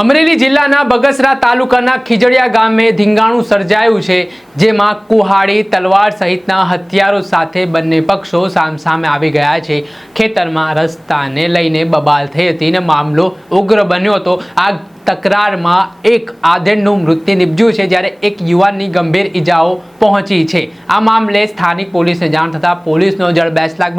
અમરેલી જિલ્લાના બગસરા તાલુકાના ખીજડીયા ગામે ધીંગાણું સર્જાયું છે, જેમાં કુહાડી, તલવાર સહિતના હથિયારો સાથે બંને પક્ષો સામસામે આવી ગયા છે. ખેતરમાં રસ્તાને લઈને બબાલ થઈ હતી અને મામલો ઉગ્ર બન્યો હતો. આ તકરારમાં એક આધેડનું મૃત્યુ નિપજ્યું છે, જ્યારે એક યુવાનની ગંભીર ઈજાઓ પહોંચી છે. આ મામલે સ્થાનિક પોલીસને જાણ થતાં પોલીસનો જળ બેસલાખ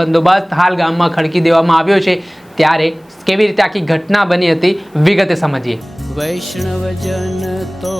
બંદોબસ્ત હાલ ગામમાં ખડકી દેવામાં આવ્યો છે. ત્યારે કેવી રીતે આખી ઘટના બની હતી, વિગતે સમજીએ. વૈષ્ણવજન તો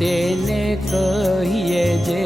તેને કહીએ જે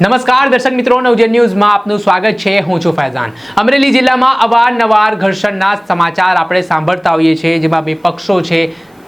નમસ્કાર દર્શક મિત્રો, નવજન ન્યૂઝમાં આપનું સ્વાગત છે. હું છું ફૈઝાન. અમરેલી જિલ્લામાં અવારનવાર ઘર્ષણના સમાચાર આપણે સાંભળતા હોઈએ છીએ, જેમાં બે પક્ષો છે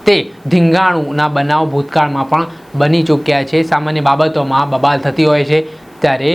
તે ધીંગાણુના બનાવ ભૂતકાળમાં પણ બની ચૂક્યા છે. સામાન્ય બાબતોમાં બબાલ થતી હોય છે. ત્યારે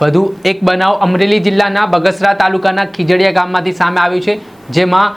વધુ એક બનાવ અમરેલી જિલ્લાના બગસરા તાલુકાના ખીજડીયા ગામમાંથી સામે આવ્યું છે, જેમાં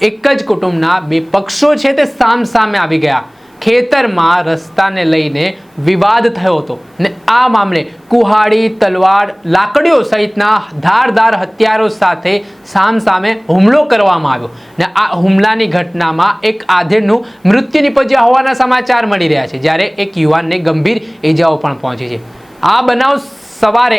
એક જ કુટુંબના બે પક્ષો છે તે સામ સામે આવી ગયા. ખેતરમાં રસ્તાને લઈને વિવાદ થયો હતો ને આ મામલે કુહાડી, તલવાર, લાકડીઓ સહિતના ધારદાર હથિયારો સાથે સામ સામે હુમલો કરવામાં આવ્યો ને આ હુમલાની ઘટનામાં એક આધેડનું મૃત્યુ નિપજ્યા હોવાના સમાચાર મળી રહ્યા છે, જ્યારે એક યુવાનને ગંભીર ઇજાઓ પણ પહોંચી છે. આ બનાવ સવારે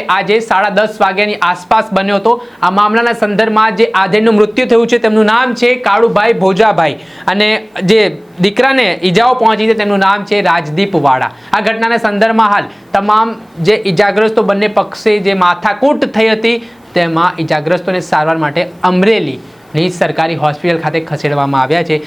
આજે સાડા દસ વાગ્યાની આસપાસ બન્યો હતો. આ મામલાના સંદર્ભમાં જે આધેડનું મૃત્યુ થયું છે તેમનું નામ છે કાળુભાઈ ભોજાભાઈ. અને જે દીકરાને ઈજાઓ પહોંચી છે તેમનું નામ છે રાજદીપ વાળા. આ ઘટનાના સંદર્ભમાં હાલ તમામ જે ઈજાગ્રસ્તો બંને પક્ષે જે માથાકૂટ થઈ હતી, તેમાં ઈજાગ્રસ્તોને સારવાર માટે અમરેલીની સરકારી હોસ્પિટલ ખાતે ખસેડવામાં આવ્યા છે.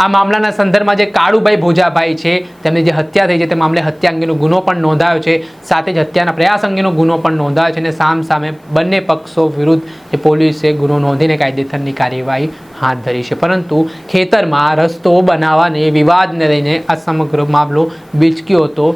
આ મામલાના સંદર્ભમાં જે કાળુભાઈ ભોજાભાઈ છે, તેમની જે હત્યા થઈ છે, તે મામલે હત્યા અંગેનો ગુનો પણ નોંધાયો છે. સાથે જ હત્યાના પ્રયાસ અંગેનો ગુનો પણ નોંધાયો છે અને સામ સામે બંને પક્ષો વિરુદ્ધ એ પોલીસે ગુનો નોંધીને કાયદેસરની કાર્યવાહી હાથ ધરી છે. પરંતુ ખેતરમાં રસ્તો બનાવવાને વિવાદને લઈને આ સમગ્ર મામલો બીચક્યો હતો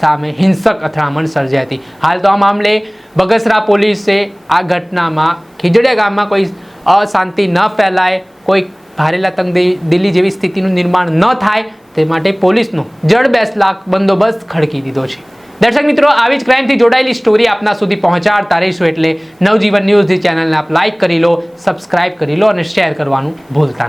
સામે હિંસક અથડામણ સર્જાઈ હતી. હાલ તો આ મામલે બગસરા પોલીસે આ ઘટનામાં ખીજડે ગામમાં કોઈ અશાંતિ ન ફેલાય, કોઈ ભારેલા તંગ દિલ્હી જેવી સ્થિતિનું નિર્માણ ન થાય તે માટે પોલીસનો જડબેસ લાખ બંદોબસ્ત ખડકી દીધો છે. દર્શક મિત્રો, આવી જ ક્રાઇમથી જોડાયેલી સ્ટોરી આપના સુધી પહોંચાડતા રહીશું એટલે નવજીવન ન્યૂઝની ચેનલને આપ લાઇક કરી લો સબસ્ક્રાઇબ કરી લો અને શેર કરવાનું ભૂલતા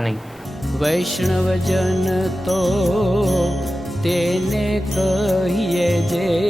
નહીં. વૈષ્ણવજન તો તેને કહીએ જે